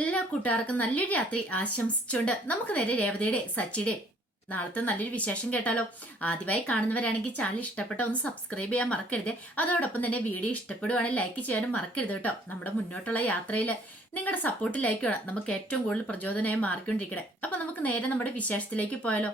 എല്ലാ കൂട്ടുകാർക്കും നല്ലൊരു രാത്രി ആശംസിച്ചുകൊണ്ട് നമുക്ക് നേരെ രേവതിയുടെ സച്ചിയുടെ നാളത്തെ നല്ലൊരു വിശേഷം കേട്ടാലോ? ആദ്യമായി കാണുന്നവരാണെങ്കിൽ ചാനൽ ഇഷ്ടപ്പെട്ട ഒന്ന് സബ്സ്ക്രൈബ് ചെയ്യാൻ മറക്കരുത്. അതോടൊപ്പം തന്നെ വീഡിയോ ഇഷ്ടപ്പെടുവാണെങ്കിൽ ലൈക്ക് ചെയ്യാനും മറക്കരുത് കേട്ടോ. നമ്മുടെ മുന്നോട്ടുള്ള യാത്രയിൽ നിങ്ങളുടെ സപ്പോർട്ട് ലൈക്ക് വേണം നമുക്ക് ഏറ്റവും കൂടുതൽ പ്രചോദനമായി മാറിക്കൊണ്ടിരിക്കണേ. അപ്പൊ നമുക്ക് നേരെ നമ്മുടെ വിശേഷത്തിലേക്ക് പോയാലോ?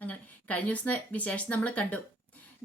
അങ്ങനെ കഴിഞ്ഞ ദിവസം വിശേഷം നമ്മൾ കണ്ടു.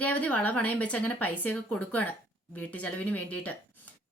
രേവതി വള പണയം വെച്ച് അങ്ങനെ പൈസയൊക്കെ കൊടുക്കുകയാണ് വീട്ടു ചെലവിന് വേണ്ടിയിട്ട്.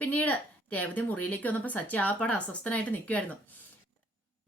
പിന്നീട് രേവതി മുറിയിലേക്ക് വന്നപ്പോൾ സച്ചി ആ പടം അസ്വസ്ഥനായിട്ട് നിൽക്കുമായിരുന്നു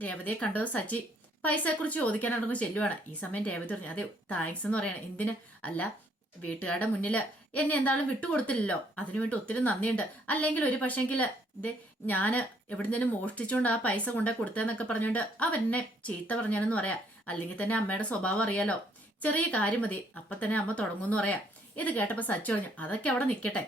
രേവതിയെ കണ്ടത് സച്ചി പൈസയെ പൈസയെക്കുറിച്ച് ചോദിക്കാനാണെങ്കിൽ ചെല്ലുവാണ്. ഈ സമയം രേവതി പറഞ്ഞു അതെ താങ്ക്സ് എന്ന് പറയണം. എന്തിന്? അല്ല വീട്ടുകാരുടെ മുന്നിൽ എന്നെ എന്താളും വിട്ടുകൊടുത്തില്ലല്ലോ. അതിനു വേണ്ടി ഒത്തിരി നന്ദിയുണ്ട്. അല്ലെങ്കിൽ ഒരു പക്ഷെങ്കിൽ ഇതേ ഞാൻ എവിടുന്നേലും മോഷ്ടിച്ചുകൊണ്ട് ആ പൈസ കൊണ്ടേ കൊടുത്തതെന്നൊക്കെ പറഞ്ഞുകൊണ്ട് അവൻ എന്നെ ചീത്ത പറഞ്ഞാണെന്ന് പറയാം. അല്ലെങ്കിൽ തന്നെ അമ്മയുടെ സ്വഭാവം അറിയാലോ. ചെറിയ കാര്യം മതി. അപ്പൊ തന്നെ അമ്മ തുടങ്ങുമെന്ന് പറയാം. ഇത് കേട്ടപ്പോ സച്ചു പറഞ്ഞു അതൊക്കെ അവിടെ നിൽക്കട്ടെ.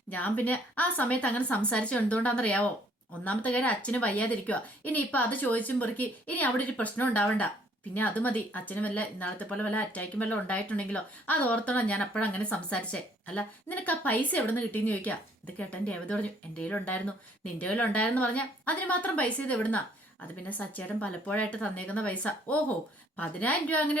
ഞാൻ പിന്നെ ആ സമയത്ത് അങ്ങനെ സംസാരിച്ചു എന്തുകൊണ്ടാണെന്നറിയാവോ? ഒന്നാമത്തെ കാര്യം അച്ഛന് വയ്യാതിരിക്കുക ഇനി ഇപ്പൊ അത് ചോദിച്ചും പെറുക്കി ഇനി അവിടെ ഒരു പ്രശ്നം ഉണ്ടാവണ്ട. പിന്നെ അത് മതി. അച്ഛനും വല്ല ഇന്നാളത്തെ പോലെ വല്ല അറ്റാക്കും വല്ല ഉണ്ടായിട്ടുണ്ടെങ്കിലോ അത് ഓർത്തോണം ഞാൻ അപ്പോഴും അങ്ങനെ സംസാരിച്ചേ. അല്ല നിനക്ക് ആ പൈസ എവിടെ നിന്ന് കിട്ടിയെന്ന് ചോദിക്കാം? ഇത് കേട്ടൻ രേവതി പറഞ്ഞു എന്റെ കയ്യിലുണ്ടായിരുന്നു നിന്റെ കയ്യിലുണ്ടായിരുന്നു പറഞ്ഞാൽ അതിന് മാത്രം പൈസ ഇത് എവിടുന്നാ? അത് പിന്നെ സച്ചേട്ടൻ പലപ്പോഴായിട്ട് തന്നേക്കുന്ന പൈസ. ഓഹോ പതിനായിരം രൂപ അങ്ങനെ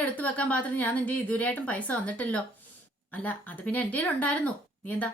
എടുത്തു വെക്കാൻ പാത്രം ഞാൻ നിന്റെ ഇതുവരെയായിട്ടും പൈസ വന്നിട്ടില്ലോ അല്ല അത് പിന്നെ എന്റെ ഉണ്ടായിരുന്നു. നീ എന്താ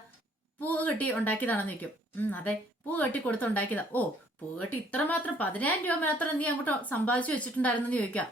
പൂ കെട്ടി ഉണ്ടാക്കിയതാണെന്ന് ചോദിക്കും. അതെ. പൂ കെട്ടി കൊടുത്ത് ഉണ്ടാക്കിയതാ. ഓ പൂ കെട്ടി ഇത്ര മാത്രം പതിനായിരം രൂപ മാത്രം നീ അങ്ങോട്ട് സമ്പാദിച്ചു വെച്ചിട്ടുണ്ടായിരുന്നെന്ന് ചോദിക്കാം.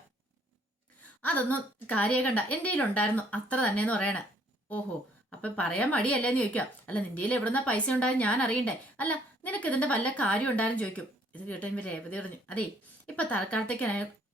അതൊന്നും കാര്യമേ കണ്ട എന്റെ ഉണ്ടായിരുന്നു അത്ര തന്നെ എന്ന് പറയണേ. ഓഹോ അപ്പൊ പറയാൻ മടിയല്ലേ എന്ന് ചോദിക്കാം. അല്ല നിന്റെ കയ്യിൽ എവിടുന്ന പൈസ ഉണ്ടായാലും ഞാൻ അറിയണ്ടേ. അല്ല നിനക്ക് ഇതിന്റെ വല്ല കാര്യം ഉണ്ടായിരുന്നു ചോദിക്കും. ഇത് കേട്ടതിന് രേവതി പറഞ്ഞു. അതേ ഇപ്പൊ തൽക്കാലത്തേക്ക്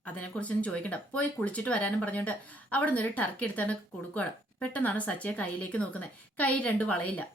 അതിനെക്കുറിച്ചൊന്നും ചോദിക്കണ്ട. പോയി കുളിച്ചിട്ട് വരാനും പറഞ്ഞുകൊണ്ട് അവിടെ നിന്ന് ഒരു ടർക്കി എടുത്താണ് കൊടുക്കുകയാണ് പെട്ടെന്നാണ് സച്ചിയെ കയ്യിലേക്ക് നോക്കുന്നത്. കൈ രണ്ട് വളയില്ല.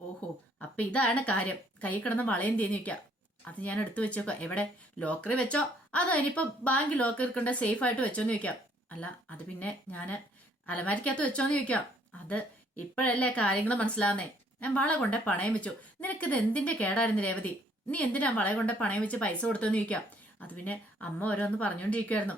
ഓഹോ അപ്പൊ ഇതാണ് കാര്യം. കൈ കിടന്ന വളയും തീർന്നു വെക്കാം അത് ഞാൻ എടുത്തു വെച്ചേക്കോ. എവിടെ? ലോക്കറിൽ വെച്ചോ? അതോ ഇനിയിപ്പോ ബാങ്ക് ലോക്കറിൽ കൊണ്ട് സേഫ് ആയിട്ട് വെച്ചോന്ന് ചോദിക്കാം. അല്ല അത് പിന്നെ ഞാൻ അലമാരിക്കകത്ത് വെച്ചോന്ന് ചോദിക്കാം. അത് ഇപ്പോഴല്ലേ കാര്യങ്ങൾ മനസ്സിലാവുന്നേ? ഞാൻ വള കൊണ്ടേ പണയം വെച്ചു. നിനക്കിത് എന്തിന്റെ കേടായിരുന്നു രേവതി? നീ എന്തിനാ വള കൊണ്ട് പണയം വെച്ച് പൈസ കൊടുത്തെന്ന് ചോദിക്കാം. അത് പിന്നെ അമ്മ ഓരോന്ന് പറഞ്ഞുകൊണ്ടിരിക്കുവായിരുന്നു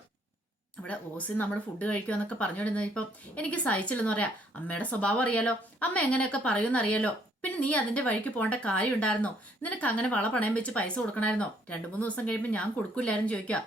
അവിടെ ഓസിൽ നമ്മൾ ഫുഡ് കഴിക്കുമെന്നൊക്കെ പറഞ്ഞുകൊണ്ടിരുന്നപ്പം എനിക്ക് സഹിച്ചില്ലെന്ന് പറയാം. അമ്മയുടെ സ്വഭാവം അറിയാലോ? അമ്മ എങ്ങനെയൊക്കെ പറയുമെന്ന് അറിയാലോ? പിന്നെ നീ അതിന്റെ വഴിക്ക് പോകേണ്ട കാര്യം ഉണ്ടായിരുന്നോ നിനക്ക് അങ്ങനെ വള പണയം വെച്ച് പൈസ കൊടുക്കണമായിരുന്നോ? രണ്ടു മൂന്ന് ദിവസം കഴിയുമ്പോൾ ഞാൻ കൊടുക്കില്ലായിരുന്നു ചോദിക്കുക.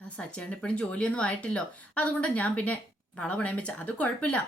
ആ സച്ചേട്ടൻ ഇപ്പോഴും ജോലിയൊന്നും ആയിട്ടില്ലോ. അതുകൊണ്ട് ഞാൻ പിന്നെ വള പണയം വെച്ച. അത് കുഴപ്പമില്ല.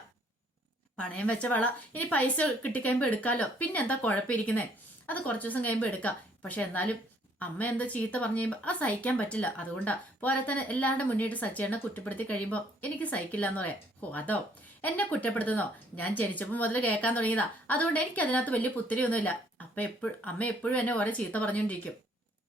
പണയം വെച്ച വള ഇനി പൈസ കിട്ടിക്കഴിയുമ്പോൾ എടുക്കാമല്ലോ പിന്നെ എന്താ കുഴപ്പമിരിക്കുന്നത് അത് കുറച്ച് ദിവസം കഴിയുമ്പോൾ എടുക്കാം. പക്ഷെ എന്നാലും അമ്മ എന്താ ചീത്ത പറഞ്ഞു കഴിയുമ്പോൾ ആ സഹിക്കാൻ പറ്റില്ല. അതുകൊണ്ടാ പോരാത്തന്നെ തന്നെ എല്ലാവരുടെ മുന്നിട്ട് സച്ചേട്ടനെ കുറ്റപ്പെടുത്തി കഴിയുമ്പോൾ എനിക്ക് സഹിക്കില്ല എന്ന് പറയാം. ഓ അതോ? എന്നെ കുറ്റപ്പെടുത്തുന്നോ? ഞാൻ ജനിച്ചപ്പോൾ മുതൽ കേൾക്കാൻ തുടങ്ങിയതാ. അതുകൊണ്ട് എനിക്ക് അതിനകത്ത് വലിയ പുത്തിരിയൊന്നുമില്ല. അപ്പൊ എപ്പോഴും അമ്മ എപ്പോഴും എന്നെ ഓരോ ചീത്ത പറഞ്ഞുകൊണ്ടിരിക്കും.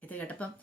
ഇത് കേട്ടപ്പം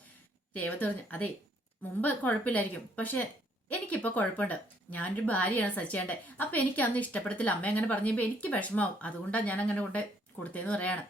രേവത്ത് പറഞ്ഞു അതെ മുമ്പ് കുഴപ്പമില്ലായിരിക്കും. പക്ഷെ എനിക്കിപ്പോ കുഴപ്പമുണ്ട്. ഞാനൊരു ഭാര്യയാണ് സച്ചിയാണ്ടെ. അപ്പൊ എനിക്ക് അന്ന് ഇഷ്ടപ്പെടത്തില്ല. അമ്മ അങ്ങനെ പറഞ്ഞപ്പോ എനിക്ക് വിഷമാവും അതുകൊണ്ടാണ് ഞാൻ അങ്ങനെ കൊണ്ട് കൊടുത്തേന്ന് പറയാണ്.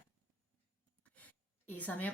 ഈ സമയം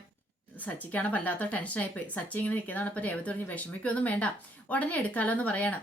സച്ചിക്കാണ് വല്ലാത്ത ടെൻഷനായിപ്പോയി. സച്ചി ഇങ്ങനെ നിൽക്കുന്നതാണ് ഇപ്പൊ രേവതി പറഞ്ഞ് വിഷമിക്കൊന്നും വേണ്ട. ഉടനെ എടുക്കാലോ എന്ന് പറയാണ്.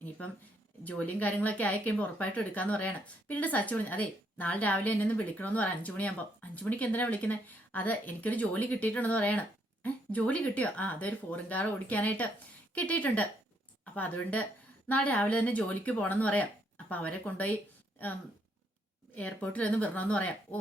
ഇനിയിപ്പം ജോലിയും കാര്യങ്ങളൊക്കെ ആയി കഴിയുമ്പോൾ ഉറപ്പായിട്ടും എടുക്കാന്ന് പറയാണ്. പിന്നീട് സച്ചി പറഞ്ഞു അതെ നാളെ രാവിലെ എന്നെ ഒന്ന് വിളിക്കണമെന്ന് പറയാം അഞ്ചു മണിയാകുമ്പോൾ അഞ്ചു മണിക്ക് എന്തിനാ വിളിക്കുന്നത് അത് എനിക്കൊരു ജോലി കിട്ടിയിട്ടുണ്ടെന്ന് പറയാണ്. ജോലി കിട്ടിയോ? ആ അതൊരു ഫോറിൻ കാർ ഓടിക്കാനായിട്ട് കിട്ടിയിട്ടുണ്ട്. അപ്പൊ അതുകൊണ്ട് നാളെ രാവിലെ തന്നെ ജോലിക്ക് പോകണമെന്ന് പറയാം. അപ്പൊ അവരെ കൊണ്ടുപോയി എയർപോർട്ടിൽ ഒന്ന് വിടണമെന്ന് പറയാം. ഓ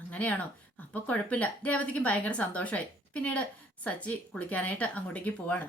അങ്ങനെയാണോ? അപ്പൊ കുഴപ്പമില്ല. രേവതിക്കും ഭയങ്കര സന്തോഷമായി. പിന്നീട് സച്ചി കുളിക്കാനായിട്ട് അങ്ങോട്ടേക്ക് പോവാണ്.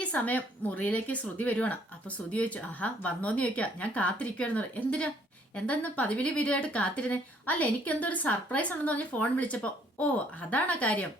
ഈ സമയം മുറിയിലേക്ക് ശ്രുതി വരുവാണ്. അപ്പൊ ശ്രുതി ചോദിച്ചു ആഹാ വന്നോന്ന് ചോദിക്കുക ഞാൻ കാത്തിരിക്കുവായിരുന്നു എന്തിനാ? എന്തെന്ന് പതിവിൽ വീഡിയോയായിട്ട് കാത്തിരുന്നേ? അല്ല എനിക്ക് എന്തോ ഒരു സർപ്രൈസ് ഉണ്ടെന്ന് പറഞ്ഞ് ഫോൺ വിളിച്ചപ്പോ ഓ അതാണ് കാര്യം.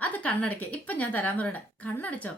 അത് കണ്ണടയ്ക്ക്. ഇപ്പൊ ഞാൻ തരാന്ന് പറയണേ. കണ്ണടച്ചോ?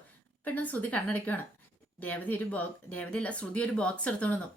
പെട്ടെന്ന് ശ്രുതി കണ്ണടയ്ക്കുവാണ്. രേവതി ഒരു ബോക്സ് രേവതി അല്ല ശ്രുതി ഒരു ബോക്സ് എടുത്തോണ്ട്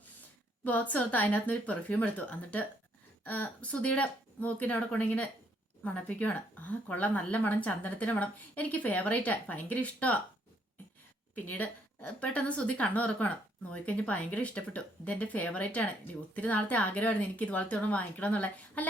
ബോക്സ് എടുത്ത് അതിനകത്ത് ഒരു പെർഫ്യൂം എടുത്തു. എന്നിട്ട് ശ്രുതിയുടെ മൂക്കിനെ അവിടെ കൊണ്ടിങ്ങനെ മണപ്പിക്കുവാണ്. ആ കൊള്ളാം. നല്ല മണം ചന്ദനത്തിന്റെ മണം. എനിക്ക് ഫേവറേറ്റാ ഭയങ്കര ഇഷ്ടമാ പിന്നീട് പെട്ടെന്ന് ശ്രുതി കണ്ണു തുറക്കുവാണ് നോക്കിക്കഴിഞ്ഞ് ഭയങ്കര ഇഷ്ടപ്പെട്ടു. ഇതെന്റെ ഫേവറേറ്റ് ആണ്. ഒത്തിരി നാളത്തെ ആഗ്രഹമായിരുന്നു എനിക്ക് ഇതുപോലത്തെ ഒന്നും വാങ്ങിക്കണം എന്നുള്ള അല്ല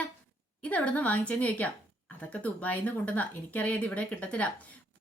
ഇത് എവിടെ നിന്ന് വാങ്ങിച്ചെന്ന് ചോദിക്കാം. അതൊക്കെ ദുബായിൽ നിന്ന് കൊണ്ടുവന്ന. എനിക്കറിയാം ഇത് ഇവിടെ കിട്ടത്തില്ല.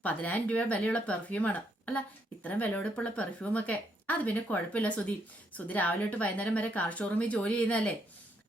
പതിനായിരം രൂപ വിലയുള്ള പെർഫ്യൂമാണ് അല്ല ഇത്രയും വിലയോടൊപ്പുള്ള പെർഫ്യൂമൊക്കെ അത് പിന്നെ കുഴപ്പമില്ല സുധി സുധി രാവിലെ തൊട്ട് വൈകുന്നേരം വരെ കാർ ഷോറൂമിൽ ജോലി ചെയ്യുന്നതല്ലേ.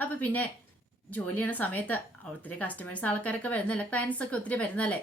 അപ്പൊ പിന്നെ ജോലി ചെയ്യണ സമയത്ത് ഒത്തിരി കസ്റ്റമേഴ്സ് ആൾക്കാരൊക്കെ വരുന്നല്ലേ ക്ലയൻസ് ഒക്കെ ഒത്തിരി വരുന്നല്ലേ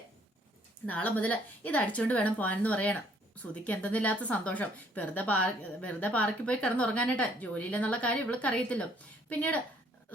നാളെ മുതൽ ഇത് അടിച്ചുകൊണ്ട് വേണം പോകാനെന്ന് പറയണം. സുധിക്ക് എന്തെന്നില്ലാത്ത സന്തോഷം. വെറുതെ പാർ വെറുതെ പാർക്കിൽ പോയി കിടന്നുറങ്ങാനായിട്ട് ജോലിയില്ലെന്നുള്ള കാര്യം ഇവൾക്ക് അറിയത്തില്ലോ പിന്നീട്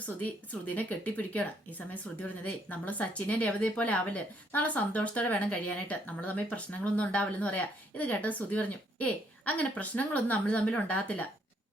ശ്രുതി ശ്രുതിനെ കെട്ടിപ്പിടിക്കുകയാണ്. ഈ സമയം ശ്രുതി പറഞ്ഞതേ നമ്മൾ സച്ചിനെ രേവതയെ പോലെ ആവില്ല? നാളെ സന്തോഷത്തോടെ വേണം കഴിയാനായിട്ട്. നമ്മൾ തമ്മിൽ പ്രശ്നങ്ങളൊന്നും ഉണ്ടാവില്ലെന്ന് പറയാ. ഇത് കേട്ട് ശ്രുതി പറഞ്ഞു ഏ അങ്ങനെ പ്രശ്നങ്ങളൊന്നും നമ്മൾ തമ്മിൽ ഉണ്ടാകത്തില്ല.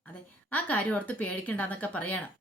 അതെ ആ കാര്യം ഓർത്ത് പേടിക്കണ്ടെന്നൊക്കെ പറയണം.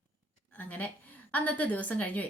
അങ്ങനെ അന്നത്തെ ദിവസം കഴിഞ്ഞു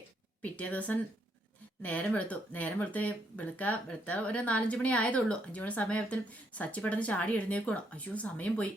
പിറ്റേ ദിവസം നേരം വെളുത്തു. നേരം വെളുത്ത് വെളുക്ക വെളുത്ത ഒരു നാലഞ്ച് മണി ആയതുള്ളൂ അഞ്ചു മണി സമയത്തിന് സച്ചി പെട്ടെന്ന് ചാടി എഴുന്നേക്കണം അയ്യോ സമയം പോയി.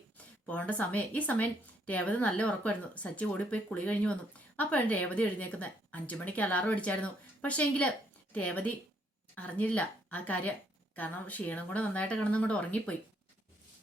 പോകേണ്ട സമയം. ഈ സമയം രേവതി നല്ല ഉറക്കമായിരുന്നു. സച്ചി ഓടിപ്പോയി കുളി കഴിഞ്ഞു വന്നു. അപ്പോഴാണ് രേവതി എഴുന്നേക്കുന്നത് അഞ്ചു മണിക്ക് അലാറം അടിച്ചായിരുന്നു. പക്ഷേ എങ്കിൽ രേവതി അറിഞ്ഞില്ല ആ കാര്യം. കാരണം ക്ഷീണം കൂടെ നന്നായിട്ട് കിടന്നും കൊണ്ട് ഉറങ്ങിപ്പോയി.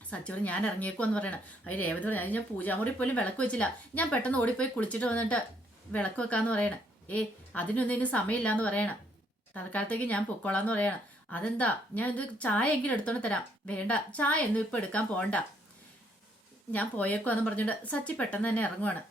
പറഞ്ഞു ഞാൻ ഇറങ്ങിയേക്കുമെന്ന് പറയണം. അത് രേവതി പറഞ്ഞു ഞാൻ പൂജാമുറി പോലും വിളക്ക് വെച്ചില്ല. ഞാൻ പെട്ടെന്ന് ഓടിപ്പോയി കുളിച്ചിട്ട് വന്നിട്ട് വിളക്ക് വെക്കാന്ന് പറയണം. ഏ അതിനൊന്നും ഇനി സമയമില്ലാന്ന് പറയണം. തൽക്കാലത്തേക്ക് ഞാൻ പൊക്കോളാന്ന് പറയണം. അതെന്താ? ഞാൻ ഇത് ചായ എങ്കിലും എടുത്തോണ്ട് തരാം. വേണ്ട. ചായ ഒന്നും ഇപ്പൊ എടുക്കാൻ പോണ്ട. ഞാൻ പോയേക്കോ എന്ന് പറഞ്ഞിട്ട് സച്ചി പെട്ടെന്ന് തന്നെ ഇറങ്ങുവാണ്.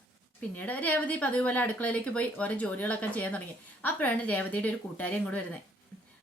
പിന്നീട് രേവതി പതിവ് പോലെ അടുക്കളയിലേക്ക് പോയി ഓരോ ജോലികളൊക്കെ ചെയ്യാൻ തുടങ്ങി. അപ്പോഴാണ് രേവതിയുടെ ഒരു കൂട്ടുകാരിയും കൂടെ വരുന്നത്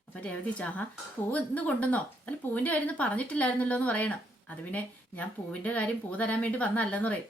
അപ്പൊ രേവതി ചാഹ പൂവ് ഇന്ന് കൊണ്ടുവന്നോ? അല്ല പൂവിന്റെ കാര്യം പറഞ്ഞിട്ടില്ലായിരുന്നല്ലോ എന്ന് പറയണം. അത് പിന്നെ ഞാൻ പൂവിന്റെ കാര്യം പൂ തരാൻ വേണ്ടി വന്നല്ലെന്ന് പറയും.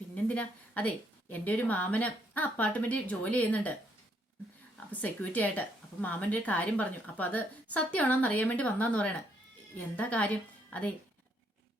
പിന്നെന്തിനാ? അതെ എന്റെ ഒരു മാമന് ആ അപ്പാർട്ട്മെന്റിൽ ജോലി ചെയ്യുന്നുണ്ട്. അപ്പൊ സെക്യൂരിറ്റി ആയിട്ട്. അപ്പൊ മാമന്റെ ഒരു കാര്യം പറഞ്ഞു. അപ്പൊ അത് സത്യമാണോന്ന് അറിയാൻ വേണ്ടി വന്നാന്ന് പറയണ. എന്താ കാര്യം? അതെ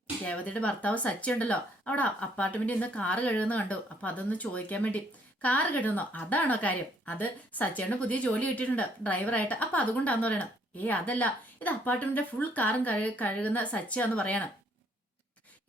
രേവതിയുടെ ഭർത്താവ് സച്ചി ഉണ്ടല്ലോ അവിടെ അപ്പാർട്ട്മെന്റിൽ നിന്ന് കാറ് കഴുകുന്ന കണ്ടു. അപ്പൊ അതൊന്ന് ചോദിക്കാൻ വേണ്ടി. കാറ് കഴുകുന്നോ? അതാണോ കാര്യം. അത് സച്ചിയുടെ പുതിയ ജോലി കിട്ടിയിട്ടുണ്ട്. ഡ്രൈവറായിട്ട് അപ്പൊ അതുകൊണ്ടാന്ന് പറയണം. ഏ അതല്ല. ഇത് അപ്പാർട്ട്മെന്റിന്റെ ഫുൾ കാറും കഴു കഴുകുന്ന സച്ചിയാന്ന് പറയണം.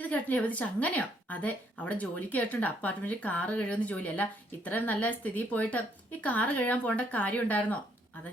ഇത് കേട്ട് രേവതിച്ച് അങ്ങനെയോ? അതെ അവിടെ ജോലിക്ക് കേട്ടിട്ടുണ്ട്. അപ്പാർട്ട്മെന്റിൽ കാറ് കഴുകുന്ന ജോലിയല്ല. ഇത്രയും നല്ല സ്ഥിതിയിൽ പോയിട്ട് ഈ കാറ് കഴുകാൻ പോകേണ്ട കാര്യം ഉണ്ടായിരുന്നോ? അത്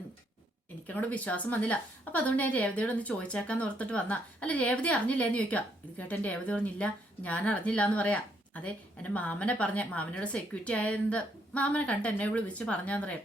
എനിക്കങ്ങോട്ട് വിശ്വാസം വന്നില്ല. അപ്പൊ അതുകൊണ്ട് ഞാൻ രേവതിയോട് ഒന്ന് ചോദിച്ചേക്കാന്ന് ഓർത്തിട്ട് വന്ന അല്ല രേവതി അറിഞ്ഞില്ല എന്ന് ചോദിക്കുക ഇത് കേട്ടെ രേവതി പറഞ്ഞില്ല ഞാൻ അറിഞ്ഞില്ല എന്ന് പറയാ. അതെ എന്റെ മാമനെ പറഞ്ഞ മാമനോട് സെക്യൂരിറ്റി ആയത് മാമനെ കണ്ട് എന്നെ വിളിച്ച് പറഞ്ഞാന്ന് പറയാം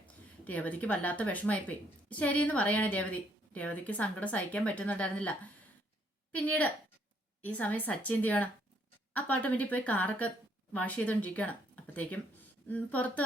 രേവതിക്ക് വല്ലാത്ത വിഷമായിപ്പോയി എന്ന് പറയാണ് രേവതി. രേവതിക്ക് സങ്കടം സഹിക്കാൻ പറ്റുന്നുണ്ടായിരുന്നില്ല. പിന്നീട് ഈ സമയം സച്ചി എന്ത് ചെയ്യണം? അപ്പാർട്ട്മെന്റിൽ പോയി കാറൊക്കെ വാഷ് ചെയ്തോണ്ടിരിക്കണം അപ്പത്തേക്കും പുറത്ത്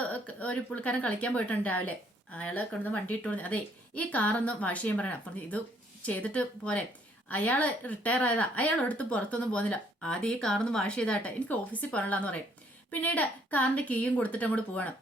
ഒരു പുള്ളിക്കാരൻ കളിക്കാൻ പോയിട്ടുണ്ട് രാവിലെ. അയാളെ കൊണ്ടുവന്ന് വണ്ടി ഇട്ടു അതെ ഈ കാറൊന്ന് വാഷ് ചെയ്യാൻ പറയണം. അപ്പം ഇത് ചെയ്തിട്ട് പോരെ. അയാൾ റിട്ടയർ ആയതാ. അയാൾ അടുത്ത് പുറത്തൊന്നും പോകുന്നില്ല. ആദ്യം ഈ കാറൊന്ന് വാഷ് ചെയ്താട്ടെ എനിക്ക് ഓഫീസിൽ പോകണല്ലാന്ന് പറയും. പിന്നീട് കാറിന്റെ കീയും കൊടുത്തിട്ട് അങ്ങോട്ട് പോവാണ്.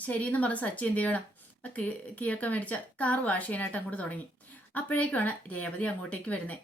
ശരിയെന്ന് പറഞ്ഞ് സച്ചി എന്ത് ചെയ്യണം? ആ കീ കീയൊക്കെ മേടിച്ച കാർ വാഷ് ചെയ്യാനായിട്ട് അങ്ങോട്ട് തുടങ്ങി. അപ്പോഴേക്കുമാണ് രേവതി അങ്ങോട്ടേക്ക് വരുന്നത്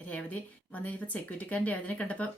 രേവതി വന്നു കഴിഞ്ഞപ്പോൾ സെക്യൂരിറ്റിക്കാരൻ രേവതിനെ കണ്ടപ്പോൾ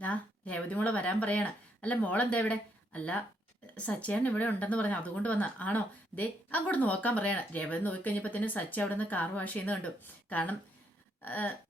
ആ രേവതി മോളെ വരാൻ പറയാണ്. അല്ല മോളെന്താ ഇവിടെ? അല്ല സച്ചിയാൻ ഇവിടെ ഉണ്ടെന്ന് പറഞ്ഞു അതുകൊണ്ട് വന്ന ആണോ? ദേ അങ്ങോട്ട് നോക്കാൻ പറയണം. രേവതി നോക്കിക്കഴിഞ്ഞപ്പോൾ തന്നെ സച്ചി അവിടെ നിന്ന് കാർ വാഷ് ചെയ്യുന്നത് കണ്ടു. കാരണം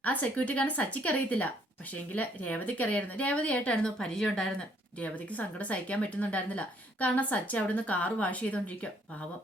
ആ, സെക്യൂരിറ്റി കാരണം സച്ചിക്ക് അറിയത്തില്ല. പക്ഷേ എങ്കിൽ രേവതിക്ക് അറിയായിരുന്നു. രേവതി ആയിട്ടായിരുന്നു പരിചയം ഉണ്ടായിരുന്നു രേവതിക്ക് സങ്കടം സഹിക്കാൻ പറ്റുന്നുണ്ടായിരുന്നില്ല. കാരണം സച്ചി അവിടെ നിന്ന് കാർ വാഷ് ചെയ്തുകൊണ്ടിരിക്കുക പാവം.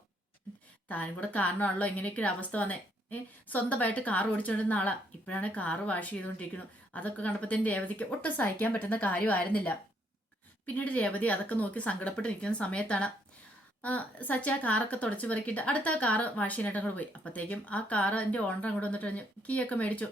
താനും കൂടെ കാരണമാണല്ലോ ഇങ്ങനെയൊക്കെ ഒരു അവസ്ഥ വന്നേ. സ്വന്തമായിട്ട് കാർ ഓടിച്ചുകൊണ്ടിരുന്ന ആളാ. ഇപ്പോഴാണ് കാർ വാഷ് ചെയ്തുകൊണ്ടിരിക്കുന്നു അതൊക്കെ കണ്ടപ്പോഴത്തേന് രേവതിക്ക് ഒട്ടും സഹിക്കാൻ പറ്റുന്ന കാര്യമായിരുന്നില്ല. പിന്നീട് രേവതി അതൊക്കെ നോക്കി സങ്കടപ്പെട്ട് നിൽക്കുന്ന സമയത്താണ് സച്ച ആ കാറൊക്കെ തുടച്ചു പെറുക്കിയിട്ട് അടുത്ത കാറ് വാഷിനായിട്ട് അങ്ങോട്ട് പോയി. അപ്പോഴത്തേക്കും ആ കാറിന്റെ ഓണർ അങ്ങോട്ട് വന്നിട്ട് പറഞ്ഞു കീ ഒക്കെ മേടിച്ചു.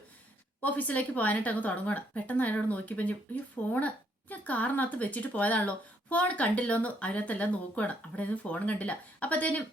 ഓഫീസിലേക്ക് പോകാനായിട്ട് അങ്ങ് തുടങ്ങുകയാണ് പെട്ടെന്ന് അയാളോട് നോക്കിയപ്പോൾ ഈ ഫോണ് ഞാൻ കാറിനകത്ത് വെച്ചിട്ട് പോയതാണല്ലോ. ഫോൺ കണ്ടില്ലോ എന്ന് അതിനകത്തെല്ലാം നോക്കുകയാണ് അവിടെ നിന്ന് ഫോൺ കണ്ടില്ല. അപ്പോഴത്തേനും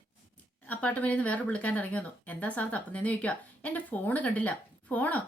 അപ്പാർട്ട്മെന്റിൽ നിന്ന് വേറെ വിളിക്കാൻ ഇറങ്ങി വന്നു. എന്താ സാർ തപ്പുന്നതെന്ന് ചോദിക്കുക എന്റെ ഫോണ് കണ്ടില്ല. ഫോണോ?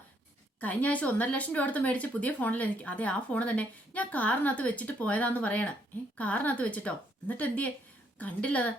കഴിഞ്ഞ ആഴ്ച ഒന്നര ലക്ഷം രൂപ അടുത്ത് മേടിച്ച് പുതിയ ഫോണിൽ എനിക്ക്. അതെ ആ ഫോൺ തന്നെ. ഞാൻ കാറിനകത്ത് വെച്ചിട്ട് പോയതാന്ന് പറയണ. ഏ കാറിനകത്ത് വെച്ചിട്ടോ? എന്നിട്ട് എന്തിയെ കണ്ടില്ലത്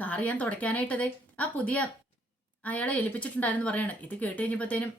കാർ ഞാൻ തുടയ്ക്കാനായിട്ടതേ ആ പുതിയ അയാളെ ഏൽപ്പിച്ചിട്ടുണ്ടായിരുന്നു പറയണ. ഇത് കേട്ട് കഴിഞ്ഞപ്പോഴത്തേനും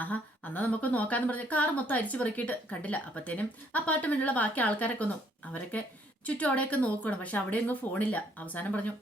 ആഹാ അന്നാ നമുക്ക് നോക്കാന്ന് പറഞ്ഞ് കാർ മൊത്തം അരിച്ചു പെറുക്കിയിട്ട് കണ്ടില്ല. അപ്പത്തേനും അപ്പാർട്ട്മെന്റിലുള്ള ബാക്കി ആൾക്കാരൊക്കെ ഒന്നും അവരൊക്കെ ചുറ്റും അവിടെയൊക്കെ നോക്കണം. പക്ഷെ അവിടെയൊന്നും ഫോണില്ല. അവസാനം പറഞ്ഞു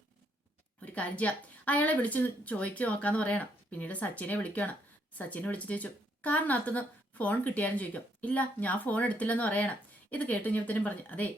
ഒരു കാര്യം ചെയ്യാം. അയാളെ വിളിച്ച് ചോദിച്ചു നോക്കാന്ന് പറയണം. പിന്നീട് സച്ചിനെ വിളിക്കുകയാണ് സച്ചിനെ വിളിച്ചിട്ട് ചോദിച്ചു കാറിനകത്തുനിന്ന് ഫോൺ കിട്ടിയാലും ചോദിക്കും ഇല്ല ഞാൻ ഫോൺ എടുത്തില്ലെന്ന് പറയണം. ഇത് കേട്ട് ഞാൻ പറഞ്ഞു അതെ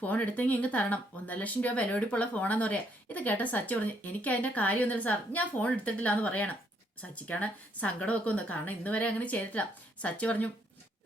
ഫോൺ എടുത്തെങ്കിൽ ഇങ്ങ് തരണം. ഒന്നര ലക്ഷം രൂപ വിലയൊടിപ്പുള്ള ഫോണാന്ന് പറയാം. ഇത് കേട്ട സച്ചി പറഞ്ഞു എനിക്ക് അതിന്റെ കാര്യമൊന്നുമില്ല സാർ ഞാൻ ഫോൺ എടുത്തിട്ടില്ല എന്ന് പറയണം. സച്ചിക്കാണ് സങ്കടമൊക്കെ ഒന്ന് കാരണം ഇന്ന് വരെ അങ്ങനെ ചെയ്തിട്ടില്ല. സച്ചി പറഞ്ഞു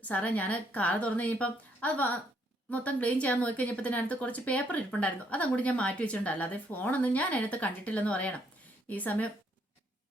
സാറേ ഞാൻ കാർ തുറന്നു കഴിഞ്ഞപ്പം അത് മൊത്തം ക്ലീൻ ചെയ്യാൻ നോക്കി കഴിഞ്ഞപ്പോൾ തന്നെ അതിനകത്ത് കുറച്ച് പേപ്പർ ഇരിപ്പുണ്ടായിരുന്നു. അതങ്ങോട്ട് ഞാൻ മാറ്റി വെച്ചിട്ടുണ്ട്. അല്ലാതെ ഫോണൊന്നും ഞാൻ അതിനകത്ത് കണ്ടിട്ടില്ലെന്ന് പറയണം. ഈ സമയം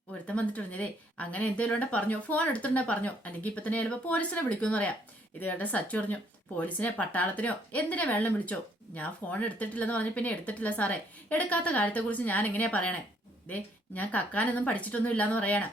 ഒരുത്തൻ വന്നിട്ട് അങ്ങനെ എന്തെങ്കിലും പറഞ്ഞു ഫോൺ എടുത്തിട്ടുണ്ടെ പറഞ്ഞു. അല്ലെങ്കിൽ ഇപ്പൊ തന്നെ ചിലപ്പോൾ പോലീസിനെ വിളിക്കുമെന്ന് പറയാം. ഇത് കേട്ട സച്ചു പറഞ്ഞു പോലീസിനെ പട്ടാളത്തിനോ എന്തിനെ വെള്ളം വിളിച്ചോ. ഞാൻ ഫോൺ എടുത്തിട്ടില്ലെന്ന് പറഞ്ഞ പിന്നെ എടുത്തിട്ടില്ല സാറേ. എടുക്കാത്ത കാര്യത്തെ കുറിച്ച് ഞാൻ എങ്ങനെയാ പറയണേ? ദേ ഞാൻ കക്കാനൊന്നും പഠിച്ചിട്ടൊന്നും ഇല്ലാന്ന് പറയണേ.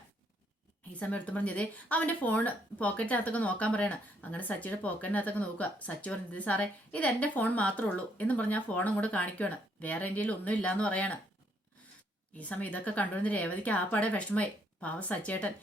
ഈ സമയം എടുത്തു പറഞ്ഞത് അവന്റെ ഫോൺ പോക്കറ്റിനകത്തൊക്കെ നോക്കാൻ പറയണം. അങ്ങനെ സച്ചിയുടെ പോക്കറ്റിനകത്തൊക്കെ നോക്കുക. സച്ചി പറഞ്ഞത് സാറേ ഇത് എന്റെ ഫോൺ മാത്രമേ ഉള്ളൂ. എന്ന് പറഞ്ഞ ആ ഫോണും കൂടെ കാണിക്കുവാണ്. വേറെ എന്റെ ഒന്നും ഇല്ലാന്ന് പറയാണ്. ഈ സമയം ഇതൊക്കെ കണ്ടുവന്ന് രേവതിക്ക് ആ പാടെ വിഷമമായി. പാവ സച്ചേട്ടൻ.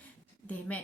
ദൈമേ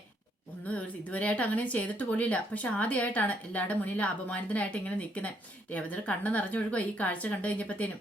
ഒന്നും ഇതുവരെയായിട്ട് അങ്ങനെ ചെയ്തിട്ട് പോലില്ല പക്ഷെ ആദ്യമായിട്ടാണ് എല്ലാവരുടെ മുന്നിൽ അപമാനിതനായിട്ട് ഇങ്ങനെ നിൽക്കുന്നത്. രേവതി കണ്ണ് നിറഞ്ഞൊഴുകുക ഈ കാഴ്ച കണ്ടു കഴിഞ്ഞപ്പോഴത്തേനും.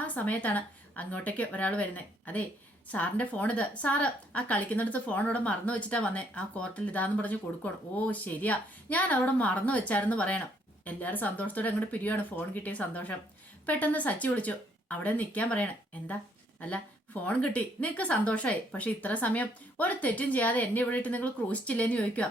ആ സമയത്താണ് അങ്ങോട്ടേക്ക് ഒരാൾ വരുന്നത്. അതെ സാറിന്റെ ഫോൺ ഇത് സാറ് ആ കളിക്കുന്നിടത്ത് ഫോൺ അവിടെ മറന്നു വെച്ചിട്ടാ വന്നേ. ആ കോർട്ടിൽ ഇതാന്ന് പറഞ്ഞ് കൊടുക്കണം ഓ ശരിയാ. ഞാൻ അവിടെ മറന്നു വെച്ചായിരുന്നു പറയണം. എല്ലാവരും സന്തോഷത്തോടെ അങ്ങോട്ട് പിരിയാണ് ഫോൺ കിട്ടിയ സന്തോഷം. പെട്ടെന്ന് സച്ചി വിളിച്ചു. അവിടെ നിൽക്കാൻ പറയണം. എന്താ? അല്ല ഫോൺ കിട്ടി. നിനക്ക് സന്തോഷമായി പക്ഷെ ഇത്ര സമയം ഒരു തെറ്റും ചെയ്യാതെ എന്നെ ഇവിടെ ഇട്ട് നിങ്ങൾ ക്രൂശിച്ചില്ലേന്ന് ചോദിക്കുക.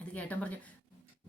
അത് കേട്ടൻ പറഞ്ഞു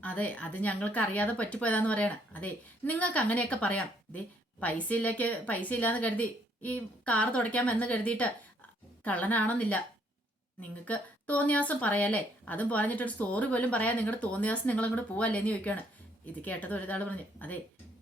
അതെ അത് ഞങ്ങൾക്ക് അറിയാതെ പറ്റിപ്പോയതാന്ന് പറയണം. അതെ നിങ്ങൾക്ക് അങ്ങനെയൊക്കെ പറയാം. ദേ പൈസ ഇല്ലേക്ക് പൈസ ഇല്ലാന്ന് കരുതി ഈ കാർ തുടയ്ക്കാം എന്ന് കരുതിയിട്ട് കള്ളനാണെന്നില്ല. നിങ്ങൾക്ക് തോന്നിയാസം പറയാല്ലേ? അതും പറഞ്ഞിട്ട് ഒരു സ്റ്റോറി പോലും പറയാൻ നിങ്ങളുടെ തോന്നിയാസം നിങ്ങൾ അങ്ങോട്ട് പോവല്ലേന്ന് ചോദിക്കുകയാണ്. ഇത് കേട്ടത് ഒരാൾ പറഞ്ഞു അതെ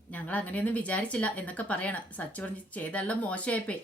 ഞങ്ങൾ അങ്ങനെയൊന്നും വിചാരിച്ചില്ല എന്നൊക്കെ പറയണം. സച്ചു പറഞ്ഞ് ചെയ്തെല്ലാം മോശമായിപ്പോയി.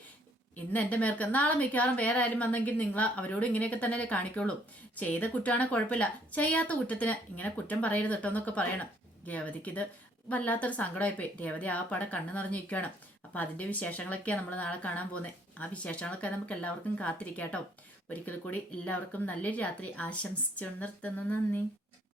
ഇന്ന് എന്റെ മേർക്ക് നാളെ മിക്കവാറും വേറെ ആരും വന്നെങ്കിൽ നിങ്ങൾ അവരോട് ഇങ്ങനെയൊക്കെ തന്നെ കാണിക്കുള്ളൂ. ചെയ്ത കുറ്റമാണെങ്കിൽ കുഴപ്പമില്ല. ചെയ്യാത്ത കുറ്റത്തിന് ഇങ്ങനെ കുറ്റം പറയരുത് കേട്ടോ എന്നൊക്കെ പറയണം. രേവതിക്ക് ഇത് വല്ലാത്തൊരു സങ്കടമായിപ്പോയി. രേവതി ആ പടം കണ്ണു നിറഞ്ഞിരിക്കുകയാണ് അപ്പൊ അതിന്റെ വിശേഷങ്ങളൊക്കെയാണ് നമ്മൾ നാളെ കാണാൻ പോകുന്നത് ആ വിശേഷങ്ങളൊക്കെ നമുക്ക് എല്ലാവർക്കും കാത്തിരിക്കാം കേട്ടോ ഒരിക്കൽ കൂടി എല്ലാവർക്കും നല്ലൊരു രാത്രി ആശംസിച്ചു നിർത്തുന്നു. നന്ദി.